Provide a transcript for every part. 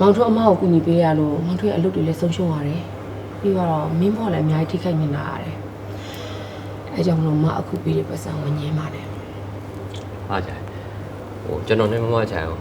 မောင်ထွန်းအမကိုကူညီပေးရလို့မောင်ထွန်းရဲ့အလုပ်တွေလည်းဆုံးရှုံးရတယ်ပြီးတော့မင်းဖော်လည်းအများကြီးထိခိုက်နေတာရတယ်အဲကြောင့်မလို့မအခုပေးတဲ့ပတ်စံကိုညင်းပါတယ်အားကြဟိုကျွန်တော်နဲ့မမချင်အောင်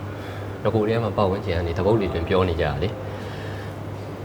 ငကိုတည်းမှာပတ်ဝန်းကျင်ကနေတပုတ်တွေတွင်ပြောနေကြတာလေ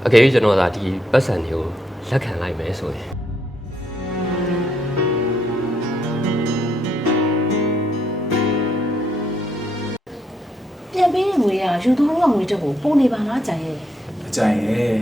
အကယ်၍ကျွန်တော်သာဒီပတ်စံတွေကိုလက်ခံလိုက်မယ်ဆိုရင် ယူသူတို့ကငွေတက်ကိုပုံနေပါလားကြာရဲ့အကြိုင်ရဲ့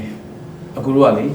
အကူတို့ကလေ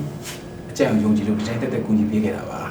အကြိုင်ကိုယုံကြည်လို့ဒီတိုင်းတက်တက်ကူညီပေးခဲ့တာပါ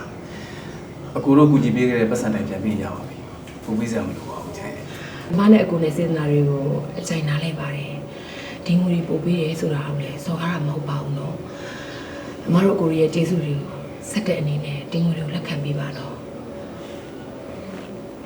အကူတို့ကူညီပေးခဲ့တဲ့ပတ်စံတိုင်းပြန်ပေးရပါပြီပုံပေးစရာမလိုပါဘူးကြိုင်ရဲ့အမနဲ့အကူနဲ့စေတနာတွေကိုအကြိုင်နားလဲပါတယ်ဒီငွေတွေပို့ပေးရဲဆိုတာကိုလည်းစော်ကားတာမဟုတ်ပါဘူးနော်အမတို့အကူရဲ့ကျေးဇူးတွေကိုစက်တဲ့အနေနဲ့ဒီငွေတွေကိုလက်ခံပေးပါတော့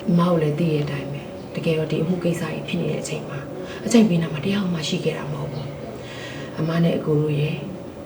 အမတို့လည်းသိရတဲ့အတိုင်းပဲတကယ်တော့ဒီအမှုကိစ္စကြီးဖြစ်နေတဲ့အချိန်မှာ အချိန်ပေးနာမှာတရားမှရှိခဲ့တာမဟုတ်ဘူးအမနဲ့အကူတို့ရဲ့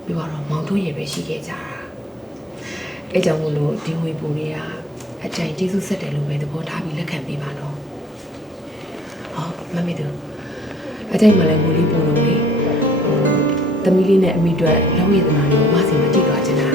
ပြီးတော့မောင်တို့ရဲ့ပဲရှိခဲ့ကြတာအဲကြောင့်မို့လို့ဒီငွေပုံတွေကအကြိုင်ကျေးဇူးဆက်တယ်လို့ပဲသဘောထားပြီးလက်ခံပေးပါတော့ဟောမမေတို့အကြိုက်မှလည်းငိုလေးပုံလုံးလေးဟိုသမီးလေးနဲ့အမိအတွက်လောက်ရည်သနာလေးကိုမဆီမကြည့်သွားချင်တာ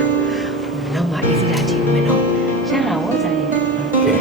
ဟိုနောက်မှအေးစီလာကြည့်ဦးမယ်နော်ရတာဝကြာရဲ့ကဲ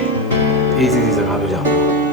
အေးစီစီစကားပြောကြအောင်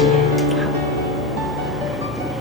လို့ပြောစရာ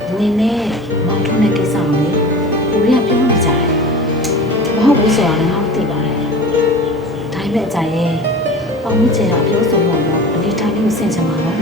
ရှိလဲနင်းနဲ့မောင်ထုံးတဲ့ကိစ္စကိုလေလူတွေကပြောနေကြတယ်မဟုတ်ဘူးဆိုတာလည်းငါတို့သိပါတယ်ဒါပေမဲ့ကြာရဲ့ပေါင်းချင်တာပြောဆိုလို့တော့အနေတိုင်းလေးကိုဆင်ချင်ပါတော့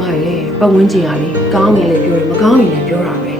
မရေပတ်ဝန်းကျင်ကလေကောင်းရင်လည်းပြောတယ်မကောင်းရင်လည်းပြောတာပဲ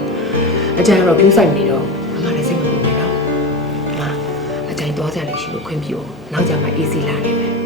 အကြိုက်ကတော့ပြူးဆိုင်နေတော့အမလည်းစိတ်မပူနဲ့တော့မအကြိုက်သွားကြလေရှိလို့ခွင့်ပြုနောက်ကြမှာအေးစီလာနေမယ်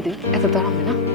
မမေတို့အဲ့ဒါတော့ရမယ်နော်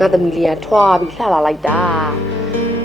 ငါသမီးလေးကထွားပြီးလှလာလိုက်တာ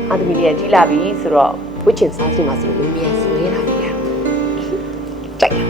ငါသမီးလေးကကြီးလာပြီဆိုတော့ဝစ်ချင်စားစီမှာဆိုလို့မင်းဆွဲလာပြီလားကြိုက်လား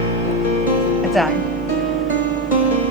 အကြိုင်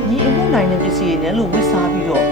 ညီအမှုနိုင်တဲ့ပစ္စည်းတွေနဲ့လို့ဝစ်စားပြီးတော့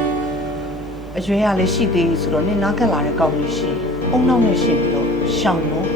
အရွယ်ရလည်းရှိသေးဆိုတော့နင်နားခက်လာတဲ့ကောင်းလေးရှိအုံနောက်နဲ့ရှင်းပြီးတော့ရှောင်းတော့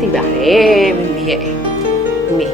သိပါတယ်မမေရဲ့မမေ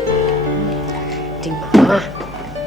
ဒီမှာ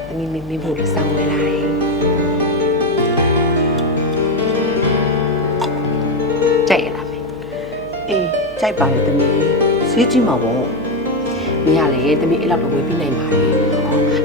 မမေမမေဘို့လို့စောင်းဝဲလာတယ် ကြိုက်ပါတယ်တမီးဈေးကြီးမှာပေါ့မရလေတမီးအဲ့လောက်တော့ဝယ်ပြီးနိုင်ပါတယ်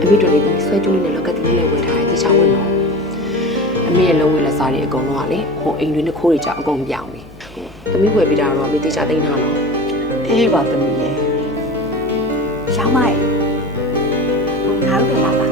အမေတို့လေးတမီးဆွဲကျူးလေးနဲ့လောက်ကတိလေးနဲ့ဝယ်ထားတယ်ဒီချောင်းဝင်တော့အမေရဲ့လုံးဝလက်စားတွေအကုန်လုံးကလေဟိုအိမ်တွေနဲ့ခိုးတွေကြအကုန်ပြောင်းပြီတမီးဝယ်ပြီးတာတော့မေတေချာတိန်းထားတော့အေးပါတမီးရဲ့ရောင်းမရဲ့ငါတို့ကလာပါ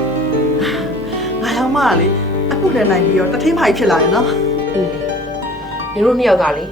ငါရောက်မှလေအမှုလည်းနိုင်ပြီးတော့တထင်းမိုက်ဖြစ်လာရင်နော်ဦးလေညီတို့နှစ်ယောက်ကလေ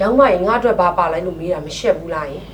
ရောင်းမရင်ငါအတွက်ဘာပါလိုက်လို့မေးတာမရှက်ဘူးလားယင်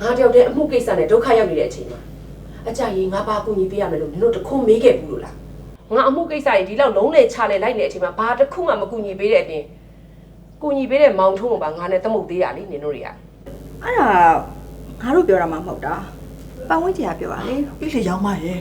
ငါတယောက်တည်းအမှုကိစ္စနဲ့ဒုက္ခရောက်နေတဲ့အချိန်မှာအကြရင်ငါဘာကူညီပေးရမယ်လို့ညီတို့တခုမေးခဲ့ဘူးလို့လားငါအမှုကိစ္စကြီးဒီလောက်လုံးလေချလေလိုက်နေတဲ့အချိန်မှာဘာတစ်ခုမှမကူညီပေးတဲ့အပြင်ကူညီပေးတဲ့မောင်ထုံးကိုပါငါနဲ့တမုတ်သေးရလေညီတို့တွေကအဲ့ဒါငါတို့ပြောတာမှမဟုတ်တာပတ်ဝန်းကျင်ကပြောတာလေပြီးလေရောက်မှရဲ့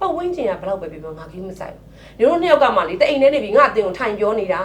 ပတ်ဝန်းကျင်ကဘယ်လောက်ပဲပြောပြောငါကြီးမဆိုင်ဘူးညီတို့နှစ်ယောက်ကမှလေတအိမ်ထဲနေပြီးငါအတင်ကိုထိုင်ပြောနေတာ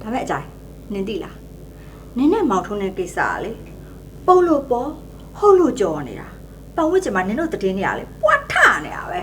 ဒါမဲ့အကြိုင်နင်သိလား နင်နဲ့မောင်ထုံးတဲ့ကိစ္စကလေပုတ်လို့ပေါ်ဟုတ်လို့ကြော်နေတာပတ်ဝန်းကျင်မှာနင်တို့တည်င်းနေရလေပွားထနေတာပဲ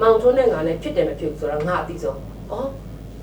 မောင်ထုံးနဲ့ငါနဲ့ဖြစ်တယ်မဖြစ်ဘူးဆိုတော့ငါအသိဆုံး။အော်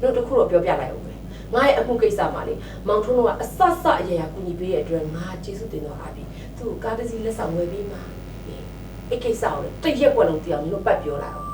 တို့တစ်ခုတော့ပြောပြလိုက်အောင်ပဲ။ငါရဲ့အမှုကိစ္စမှာလေမောင်ထုံးတို့ကအဆဆအရာရာကူညီပေးတဲ့အတွက်ငါကျေးဇူးတင်တော့အားပြီ။သူ့ကိုကားတစ်စီးလက်ဆောင်ဝယ်ပေးမှာ။အေးအဲ့ကိစ္စကိုလေတစ်ရက်ကွက်လုံးတရားမျိုးပတ်ပြောလာတော့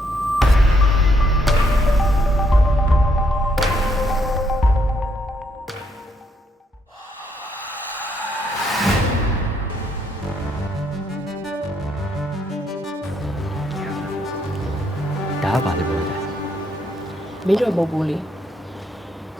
မင်းတို့မဟုတ်ဘူးလေ။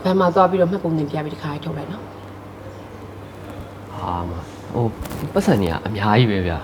ငဘန်မှာသွားပြီးတော့မှတ်ပုံတင်ပြပြီးတခါလေးထုတ်လိုက်နော်ဟာမဟိုပတ်စံနေရအများကြီးပဲဗျာ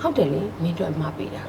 ဟုတ်တယ်လေမင်းတို့အမပေးတာ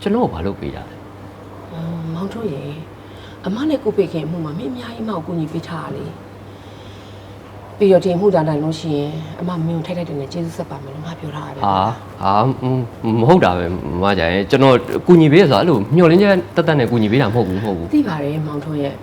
ကျွန်တော်ကဘာလုပ်ပေးတာလဲအမ်မောင်တို့ရေအမနဲ့ကိုပေခင်အမှုမှာမင်းအများကြီးမောက်ကူညီပေးထားတာလေ ပြီးတော့ဒီအမှုဒါနိုင်လို့ရှိရင်အမမင်းကိုထိုက်ထိုက်တယ်နဲ့ကျေးဇူးဆက်ပါမယ်လို့ငါပြောထားတာပဲဟာဟာမဟုတ်တာပဲမမကြရင်ကျွန်တော်ကူညီပေးရဆိုအဲ့လိုမျောလင်းချက်တက်တက်နဲ့ကူညီပေးတာမဟုတ်ဘူးမဟုတ်ဘူးသိပါတယ်မောင်တို့ရဲ့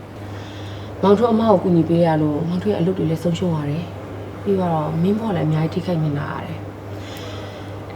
မောင်တို့အမကိုကူညီပေးရလို့မောင်တို့ရဲ့အလုပ်တွေလည်းဆုံးရှုံးရတယ်ပြီးတော့မင်းဘောလည်းအများကြီးထိခိုက်နေတာရတယ်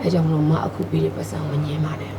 အဲကြောင့်မလို့မအခုပေးတဲ့ပတ်စံကိုမငြင်းပါနဲ့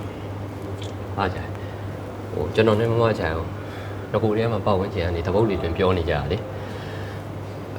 ဟာကြရင်ဟိုကျွန်တော်နဲ့မမကြရင်ငကိုတည်းကမှပတ်ဝန်းကျင်ကနေတပုတ်လေးတွင်ပြောနေကြတာလေ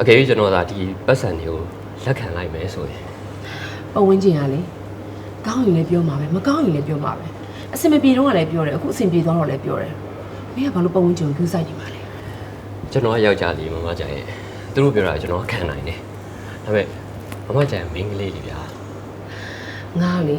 အကယ်၍ကျွန်တော်သာဒီပတ်စံတွေကိုလက်ခံလိုက်မယ်ဆိုရင်ပတ်ဝန်းကျင်ကလေကောင်းရင်လည်းပြောမှာပဲမကောင်းရင်လည်းပြောမှာပဲအဆင်မပြေတော့ကလည်းပြောတယ်အခုအဆင်ပြေသွားတော့လည်းပြောတယ်မင်းကဘာလို့ပတ်ဝန်းကျင်ကိုကူးဆိုင်နေမှာလဲကျွန်တော်ကယောက်ျားလေးမမကြရင်သူတို့ပြောတာကျွန်တော်ခံနိုင်တယ်ဒါပေမဲ့မမကြရင်မိန်းကလေးတွေဗျာငါလေ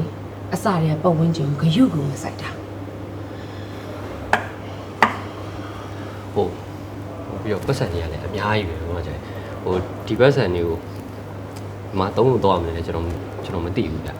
အစတည်းကပတ်ဝန်းကျင်ကိုဂယုကူမဆိုင်တာဟုတ်ဟိုပြီးတော့ပတ်စံတွေကလည်းအများကြီးပဲမမကြရင် ဟိုဒီပတ်စံတွေကိုမသုံးလို့တော့ရမယ်လေကျွန်တော်ကျွန်တော်မသိဘူးဗျာ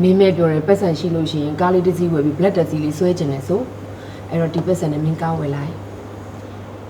မင်းမဲပြောတယ်ပတ်စံရှိလို့ရှိရင်ကားလေးတစ်စီးဝယ်ပြီး black တစ်စီးလေးဆွဲကျင်တယ်ဆိုအဲ့တော့ဒီပတ်စံနဲ့မင်းကားဝယ်လိုက်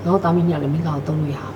ငါတို့သားမီးညလည်းမင်းကားကိုသုံးလို့ရအောင်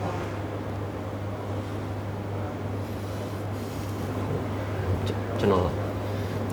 ကျွန်တော်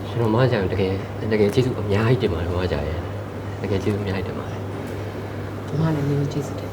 ကျွန်တော်မကြရင်တကယ်တကယ်ကျေးဇူးအများကြီးတင်ပါတယ်မမကြရင်တကယ်ကျေးဇူးအများကြီးတင်ပါတယ်ဒီမှာလည်းမင်းကိုကျေးဇူးတင်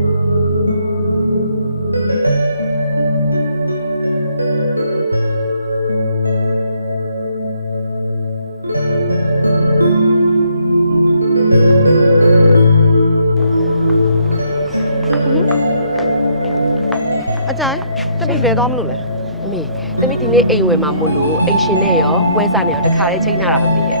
အကြိုင်တပိဘယ်သွားမလို့လဲအမေတမီးဒီနေ့အိမ်ဝယ်မှာမို့လို့အိမ်ရှင်နဲ့ရောပွဲစားနဲ့ရောတခါလေးချိန်ထားတာမမေရဲ့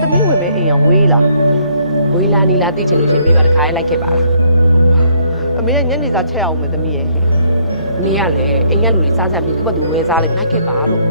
တမိဝင်မဲအိမ်အောင်ဝေးလာဝေးလာနီလာသိချင်လို့ရှရင်မိဘတခါလေးလိုက်ခဲ့ပါလားအမေကညနေစာချက်အောင်မယ်တမိရဲ့အမေကလည်းအိမ်ကလူတွေစားစားပြီးသူ့ဘက်သူဝယ်စားလိုက်လိုက်ခဲ့ပါလို့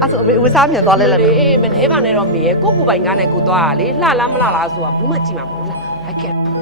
အဲ့ဆိုအမေဝစားမြန်သွားလဲလဲအေးမနေပါနဲ့တော့မေရဲ့ကိုကိုပိုင်ကားနဲ့ကိုသွားတာလေလှလားမလှလားဆိုတာဘူးမှကြည့်မှာမဟုတ်လားလိုက်ခဲ့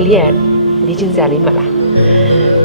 အိမ်လေးကနေချင်းစရာလေးမလား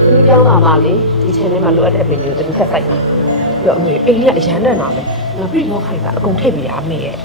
ဒီပြောင်းလာမှလေဒီချိန်ထဲမှာလိုအပ်တဲ့ပင်တွေကိုတမီးဆက်ဆိုင်တာပြီးတော့အမေအိမ်လေးကအရန်နဲ့နာမယ်ငါပြီးတော့ခိုက်တာအကုန်ထည့်ပြီးတာအမေရဲ့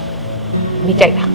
မိကြိုက်တာ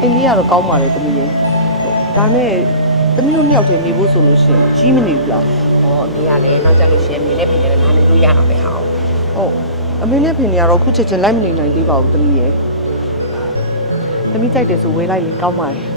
အိမ်ကြီးကတော့ကောင်းပါလေတမိရဲ့ဒါနဲ့တမိတို့နှစ်ယောက်တည်းနေဖို့ဆိုလို့ရှိရင်ကြီးမနေဘူးလား။ဟောအမေကလည်းနောက်ကျလို့ရှိရင်အမေနဲ့ပြင်တယ်နားနေလို့ရအောင်ပဲဟာဟုတ်အမေနဲ့ဖေနေကတော့ခုချက်ချင်းလိုက်မနေနိုင်သေးပါဘူးတမိရဲ့တမိကြိုက်တယ်ဆိုဝေးလိုက်ရင်ကောင်းပါလေ။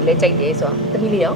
ဒီလည်းကြိုက်တယ်ဆိုတာသမီးလေးရော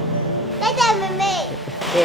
တိုက်တယ်မမေ။ကဲ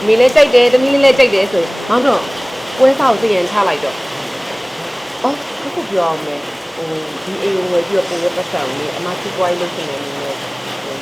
အမေလည်းကြိုက်တယ်သမီးလေးလည်းကြိုက်တယ်ဆိုရင်မောင်တော့ပွဲစားကိုသိရင်ချလိုက်တော့။အော်ခုပြောအောင်မယ်။ဟိုဒီအိမ်ကိုဝယ်ပြီးတော့ပုံရပတ်စံကိုအမစီပွားရေးလုပ်နေတယ်လို့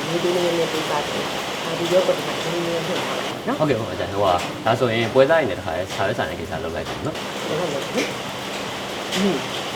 ဟိုဒီလိုလေးနဲ့ပေးစားတယ်။အဲဒီရောပတ်မှာဒီလိုလေးနဲ့ထားတယ်နော်ဟုတ်ကဲ့ဟုတ်ပါကြဟိုကဒါဆိုရင်ပွဲစားရင်လည်းတစ်ခါလဲဆာရဲဆိုင်တဲ့ကိစ္စလုပ်လိုက်တယ်နော်။ဟုတ်တယ်ဟုတ်။ဒီ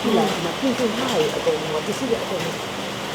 ဒီလာမှာပြင်ဆင်ထားရအကုန်လုံးပစ္စည်းရအကုန်လုံး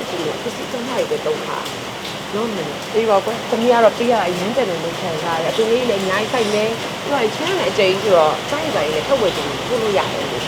ပစ္စည်းရပစ္စည်းတမ်းရပဲတုံးထား။နော်မင်းအေးပါကွယ်သမီးကတော့ပေးရအရင်တည်းနဲ့လုပ်ခံစားရတယ်။အတူလေးလည်းအများကြီးဆိုင်နေ။သူကချမ်းတဲ့အကျိန်ဆိုတော့စိုက်တိုင်းလည်းထုတ်ဝယ်ကြည့်လို့လို့ရတယ်လို့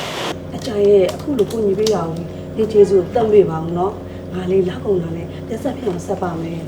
အကြရဲ့အခုလိုကိုညီပေးရအောင်ဒီကျေစုတက်လို့ပါအောင်နော်ငါလေးလောက်ကုန်တာနဲ့ပြက်ဆက်ဖြစ်အောင်ဆက်ပါမယ်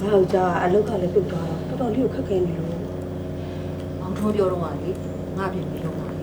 ငါ့ယောက်ျားအလုတ်ကလည်းပြုတ်သွားတော့တော်တော်လေးကိုခက်ခဲနေလို့မောင်ထုံးပြောတော့ကလေငါပြင်ပြီးလုံးပါလေ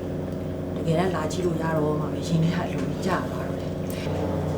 တကယ်တမ်းလာကြည့်လို့ရတော့မှပဲရှင်ထဲကအလိုကြီးကြာသွားတော့တယ်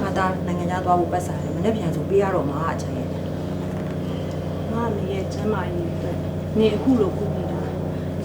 ငါသားနိုင်ငံခြားသွားဖို့ပတ်စံတယ်မနေ့ပြန်ဆိုပေးရတော့မှအချင်ရဲ့ငါလေးရဲ့ကျမ်းမာရေးအတွက်နေအခုလိုကုနေတာ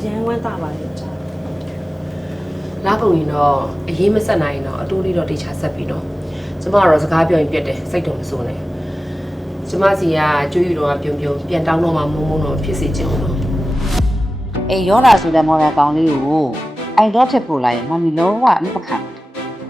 ရန်ဝမ်းသာပါလေကြာ။လားကုန်ရင်တော့အရေးမဆက်နိုင်ရင်တော့အတိုးလေးတော့တေချာဆက်ပြီးတော့ကျမကတော့စကားပြောရင်ပြက်တယ်စိတ်တော့မစိုးနဲ့။ကျမစီကကျွေးယူတော့ပြုံပြုံပြန်တောင်းတော့မှမုံမုံတော့ဖြစ်စေချင်လို့အေးရောနာဆိုတဲ့မော်ဒယ်ကောင်လေးကိုအိုင်တော့ဖြစ်ပို့လိုက်ရင်မမီလုံးဝအမပခံ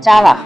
ကြားလား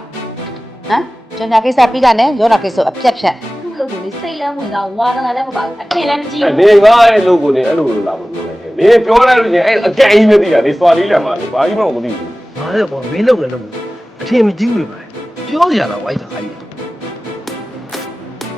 ဟမ် ကျန်ညာကိစ္စပြီးတာနဲ့ရောနာကိစ္စအပြက်ဖြတ်ဟလုပ်ကိုလေစိတ်လမ်းဝင်တော့ဝါသနာလည်းမပါဘူးအထင်လည်းမကြည့်အဲ့ဘူး နေငါအဲ့လို့ကိုနေအဲ့လိုလိုလာမလို့လေနေပြောလိုက်လို့ချင်းအဲ့အကြိမ်ကြီးမသိတာနေစွာလေးလံပါလေဘာကြီးမှမသိဘူးငါလည်းပေါ့မင်းလုပ်လည်းလုပ်ဘူးအထင်မကြီးဘူးပဲပြောစရာတော့ဝိုက်စားကြီး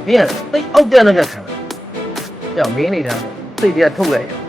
မင်းကသိအောက်တန်းတော့ခံတယ်ကြောက်မင်းနေတာစိတ်တရားထုတ်လိုက်ရ Manga